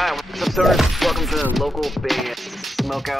Hi, what's up, stoners? Welcome to the local band Smokeout.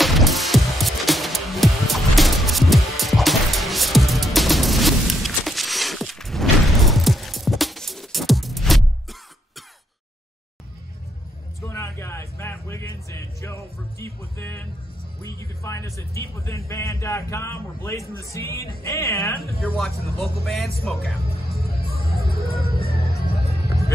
What's going on, guys? Matt Wiggins and Joe from Deep Within. We, you can find us at deepwithinband.com. We're blazing the scene, and You're watching the local band Smokeout.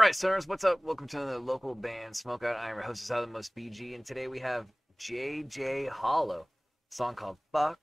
All right, stoners, what's up? Welcome to the local band Smokeout. I am your host, of the most BG, and today we have JJ Hollow, a song called Fuck.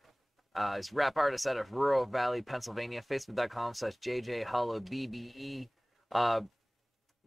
Uh, he's a rap artist out of Rural Valley, Pennsylvania. Facebook.com slash JJ Hollow BBE. Uh,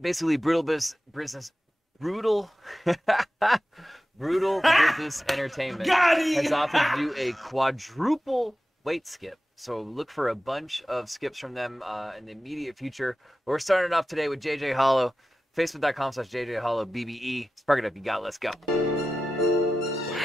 basically, brutal business, business brutal, brutal business entertainment has opted to do a quadruple weight skip. So look for a bunch of skips from them uh, in the immediate future. We're starting off today with JJ Hollow. Facebook.com slash JJ Hollow BBE. Spark it up, you got. Let's go.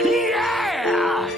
Yeah!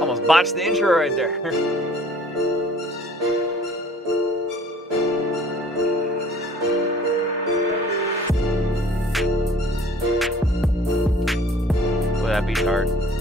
Almost botched the intro right there. That beat's hard.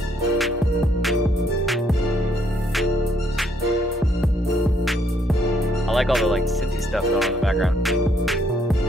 Like all the like synthy stuff going on in the background.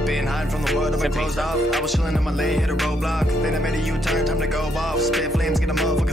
Been hiding from the world, I've closed off. I was chilling in my lane, hit a roadblock. Then I made a U-turn, time to go off. Spit flames, get a motherfucker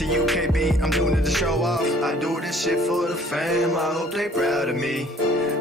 A UKB, I'm doing it to show off. I do this shit for the fam, I hope they proud of me.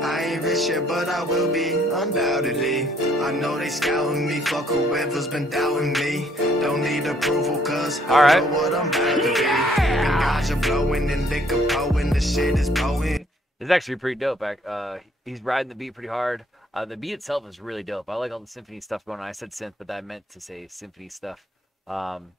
I ain't rich yet, but I will be, undoubtedly. I know they scouting me, fuck whoever's been doubting me. Don't need approval, cause I right. know what I'm about to be. Been ganja blowing and liquor blowing, the shit is potent. It's actually pretty dope. Back, uh, he's riding the beat pretty hard. Uh, the beat itself is really dope. I like all the symphony stuff going on. I said synth, but I meant to say symphony stuff. Um,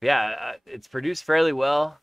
yeah, uh, it's produced fairly well.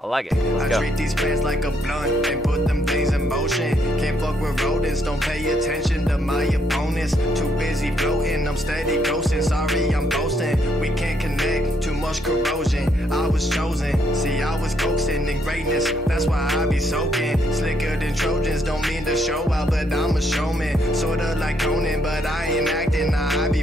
I like it. Let's I go. treat these plans like a blunt and put them things in motion. Can't fuck with rodents, don't pay attention to my opponents. Too busy floating, I'm steady coasting. Sorry, I'm boasting. We can't connect, too much corrosion. I was chosen, see, I was coaxing in greatness. That's why I be soaking. Slicker than Trojans, don't mean to show out, but I'm a showman. Sorta like Conan, but I ain't acting. Nah, I be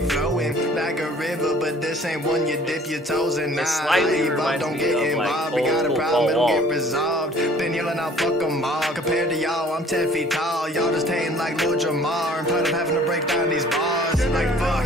like a river, but this ain't one you dip your toes in. Nah, slightly I evolve, reminds don't get like, involved. We got a problem, it'll get resolved. Been yelling out, fuck them all. Compared to y'all, I'm 10 feet tall. Y'all just hating like Lord Jamar. I'm tired of having to break down these bars. Like, fuck.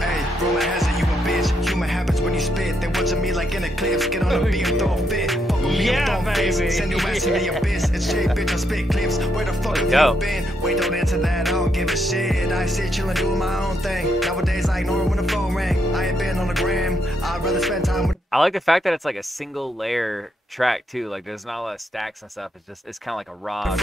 Hey, rumor has it, you a bitch. Human habits when you spit. They watching me like in eclipse. Get on the beat and throw a fit. Fuck with me, Yeah, I'm baby. Send your ass to the abyss. It's Jay, bitch, I spit clips. Where the fuck have go. you been? Wait, don't answer that. I give a shit. I sit chillin', doing my own thing. Nowadays, I ignore when the phone ring. I ain't been on the gram. I'd rather spend time with I like the fact that it's like a single layer track too. Like there's not a lot of stacks and stuff. It's just it's kind of like a raw friends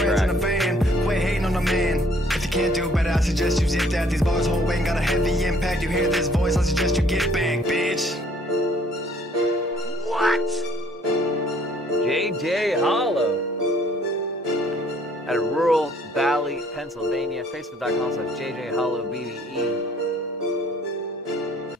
track. and a fan. Quit hating on a man. If you can't do better, I suggest you zip that. These bars hold weight got a heavy impact. You hear this voice, I suggest you get back, bitch. JJ Hollow. At a rural valley, Pennsylvania. Facebook.com slash JJ Hollow BBE.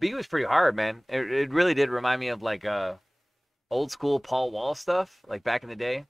Beat was pretty hard, man. It, it really did remind me of like uh old school Paul Wall stuff, like back in the day.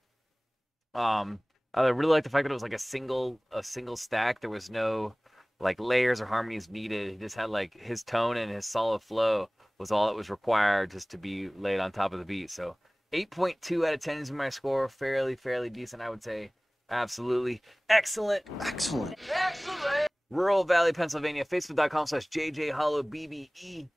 Um, I really like the fact that it was like a single a single stack. There was no like layers or harmonies needed. He just had like his tone and his solid flow was all that was required just to be laid on top of the beat. So 8.2 out of 10 is my score. Fairly, fairly decent, I would say. Absolutely excellent. Excellent. Excellent. Rural Valley, Pennsylvania. Facebook.com slash JJ Hollow BBE.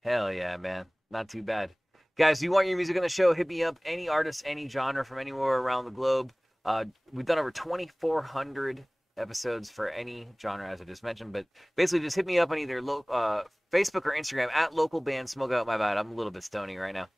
Hell yeah, man. Not too bad. Guys, you want your music on the show? Hit me up. Any artist, any genre from anywhere around the globe. Uh, we've done over 2,400 episodes for any genre, as I just mentioned. But basically, just hit me up on either lo- uh, Facebook or Instagram at local band Smoke Out My Bad. I'm a little bit stony right now.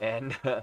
And uh,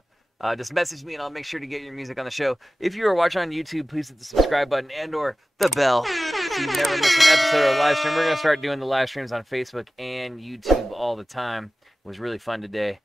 just message me and I'll make sure to get your music on the show. If you are watching on YouTube, please hit the subscribe button and or the bell so you never miss an episode or a live stream. We're going to start doing the live streams on Facebook and YouTube all the time. It was really fun today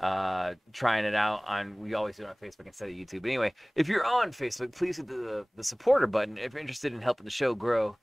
uh trying it out on we always do it on facebook instead of youtube but anyway if you're on facebook please hit the the supporter button if you're interested in helping the show grow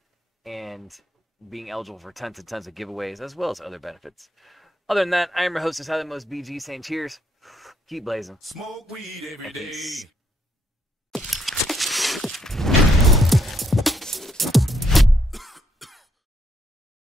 and being eligible for tons and tons of giveaways as well as other benefits other than that i am your how the most bg saying cheers keep blazing Smoke weed every And peace. day.